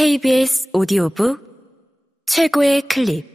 KBS 오디오북 최고의 클립.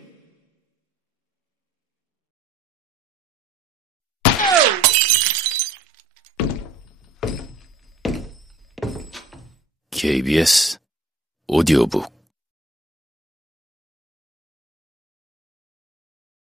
KBS 오디오북.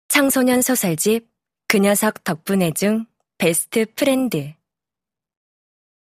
청소년 소설집 그 녀석 덕분에 중 베스트 프렌드.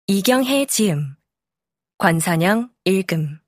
이경혜 지음 권선영 읽음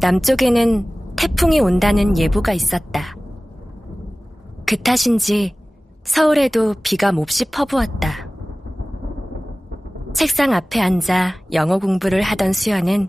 남쪽에는 태풍이 온다는 예보가 있었다. 그 탓인지 서울에도 비가 몹시 퍼부었다. 책상 앞에 앉아 영어 공부를 하던 수연은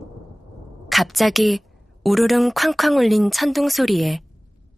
갑자기 우르릉 쾅쾅 울린 천둥 소리에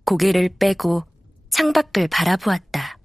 고개를 빼고 창밖을 바라보았다.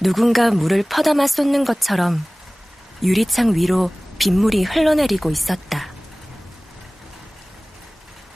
누군가 물을 퍼담아 쏟는 것처럼 유리창 위로 빗물이 흘러내리고 있었다.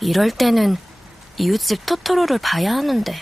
이럴 때는 이웃집 토토로를 봐야 하는데.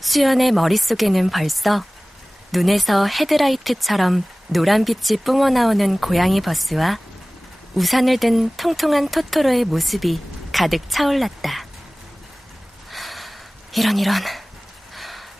수연의 머릿속에는 벌써 눈에서 헤드라이트처럼 노란빛이 뿜어나오는 고양이 버스와 우산을 든 통통한 토토로의 모습이 가득 차올랐다. 이런 이런.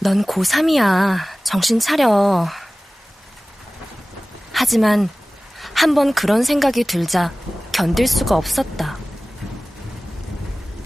넌 고3이야. 정신 차려. 하지만 한번 그런 생각이 들자 견딜 수가 없었다.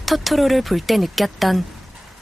토토로를 볼 때 느꼈던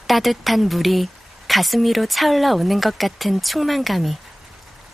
따뜻한 물이 가슴 위로 차올라 오는 것 같은 충만감이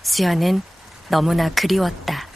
수연은 너무나 그리웠다.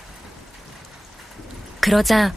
그러자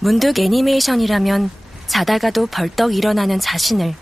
문득 애니메이션이라면 자다가도 벌떡 일어나는 자신을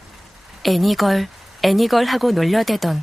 애니걸, 애니걸 하고 놀려대던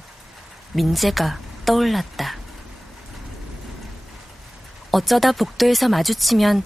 민재가 떠올랐다. 어쩌다 복도에서 마주치면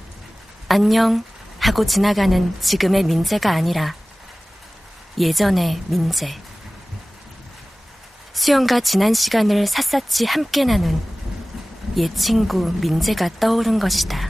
안녕 하고 지나가는 지금의 민재가 아니라 예전의 민재. 수영과 지난 시간을 샅샅이 함께 나눈 옛 친구 민재가 떠오른 것이다.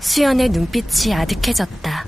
수연의 눈빛이 아득해졌다.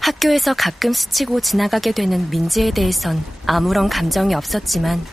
학교에서 가끔 스치고 지나가게 되는 민재에 대해선 아무런 감정이 없었지만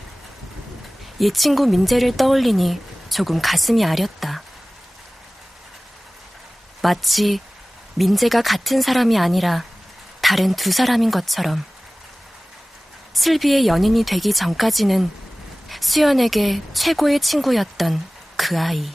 옛 친구 민재를 떠올리니 조금 가슴이 아렸다. 마치 민재가 같은 사람이 아니라 다른 두 사람인 것처럼 슬비의 연인이 되기 전까지는 수연에게 최고의 친구였던 그 아이.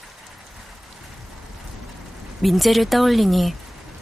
민재를 떠올리니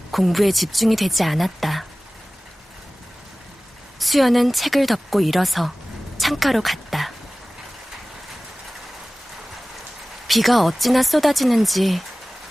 공부에 집중이 되지 않았다. 수연은 책을 덮고 일어서 창가로 갔다. 비가 어찌나 쏟아지는지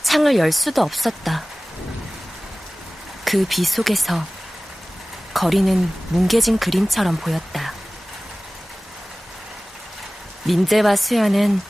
창을 열 수도 없었다. 그 비 속에서 거리는 뭉개진 그림처럼 보였다. 민재와 수연은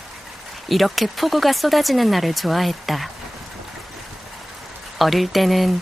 이렇게 폭우가 쏟아지는 날을 좋아했다. 어릴 때는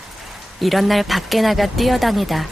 이런 날 밖에 나가 뛰어다니다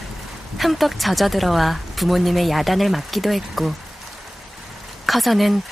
흠뻑 젖어 들어와 부모님의 야단을 맞기도 했고, 커서는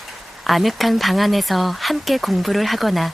아늑한 방 안에서 함께 공부를 하거나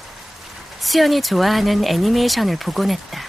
수연이 좋아하는 애니메이션을 보곤 했다.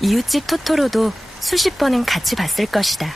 이웃집 토토로도 수십 번은 같이 봤을 것이다.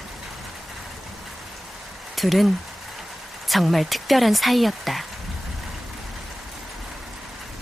둘은 정말 특별한 사이였다.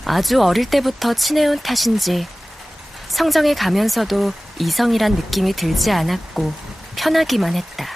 아주 어릴 때부터 친해온 탓인지 성정에 가면서도 이성이란 느낌이 들지 않았고 편하기만 했다.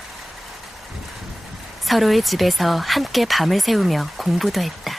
서로의 집에서 함께 밤을 새우며 공부도 했다.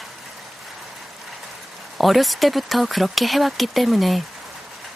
어렸을 때부터 그렇게 해왔기 때문에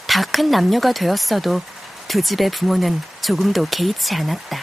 다 큰 남녀가 되었어도 두 집의 부모는 조금도 개의치 않았다.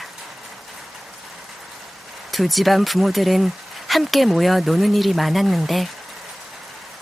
두 집안 부모들은 함께 모여 노는 일이 많았는데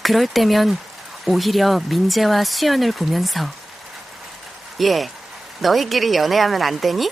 그럴 때면 오히려 민재와 수연을 보면서 예, 너희끼리 연애하면 안 되니?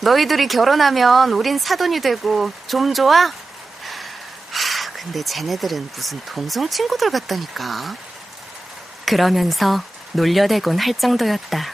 너희들이 결혼하면 우린 사돈이 되고 좀 좋아? 하, 근데 쟤네들은 무슨 동성 친구들 같다니까. 그러면서 놀려대곤 할 정도였다.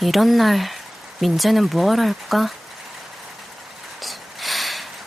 이런 날 민재는 무얼 할까?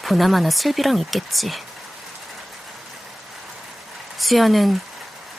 보나마나 슬비랑 있겠지. 수연은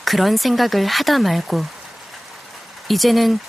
그런 생각을 하다 말고 이제는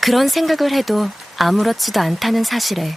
그런 생각을 해도 아무렇지도 않다는 사실에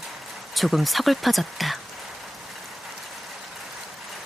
조금 서글퍼졌다.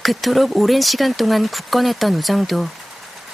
그토록 오랜 시간 동안 굳건했던 우정도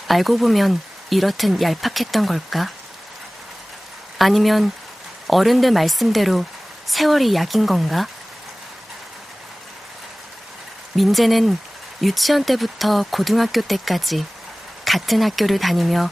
알고 보면 이렇듯 얄팍했던 걸까? 아니면 어른들 말씀대로 세월이 약인 건가? 민재는 유치원 때부터 고등학교 때까지 같은 학교를 다니며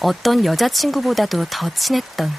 어떤 여자친구보다도 더 친했던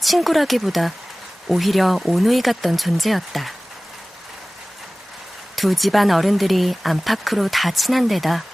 친구라기보다 오히려 오누이 같던 존재였다. 두 집안 어른들이 안팎으로 다 친한 데다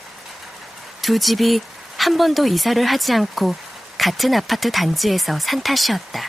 두 집이 한 번도 이사를 하지 않고 같은 아파트 단지에서 산 탓이었다.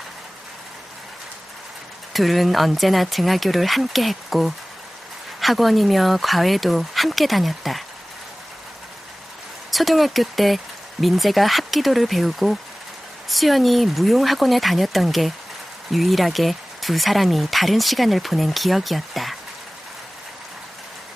둘은 언제나 등하교를 함께 했고 학원이며 과외도 함께 다녔다. 초등학교 때 민재가 합기도를 배우고 수연이 무용학원에 다녔던 게 유일하게 두 사람이 다른 시간을 보낸 기억이었다.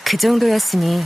그 정도였으니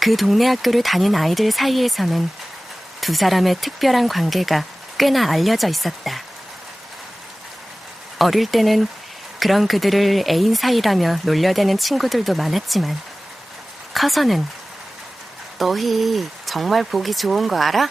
그 동네 학교를 다닌 아이들 사이에서는 두 사람의 특별한 관계가 꽤나 알려져 있었다. 어릴 때는 그런 그들을 애인 사이라며 놀려대는 친구들도 많았지만 커서는 너희 정말 보기 좋은 거 알아?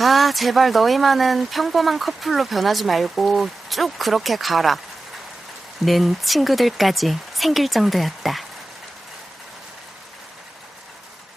아, 제발 너희만은 평범한 커플로 변하지 말고 쭉 그렇게 가라. 는 친구들까지 생길 정도였다.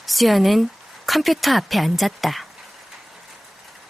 수연은 컴퓨터 앞에 앉았다.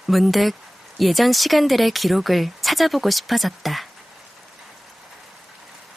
문득 예전 시간들의 기록을 찾아보고 싶어졌다.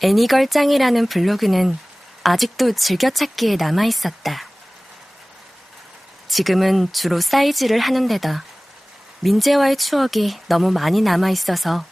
애니걸짱이라는 블로그는 아직도 즐겨찾기에 남아 있었다. 지금은 주로 사이즈를 하는 데다 민재와의 추억이 너무 많이 남아 있어서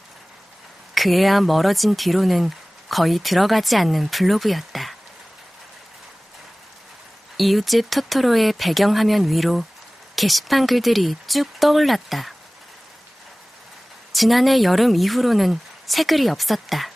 그애와 멀어진 뒤로는 거의 들어가지 않는 블로그였다. 이웃집 토토로의 배경화면 위로 게시판 글들이 쭉 떠올랐다. 지난해 여름 이후로는 새 글이 없었다.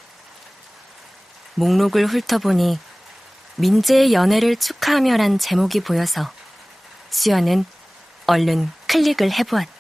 목록을 훑어보니 민재의 연애를 축하하며란 제목이 보여서 수연은 얼른 클릭을 해보았다.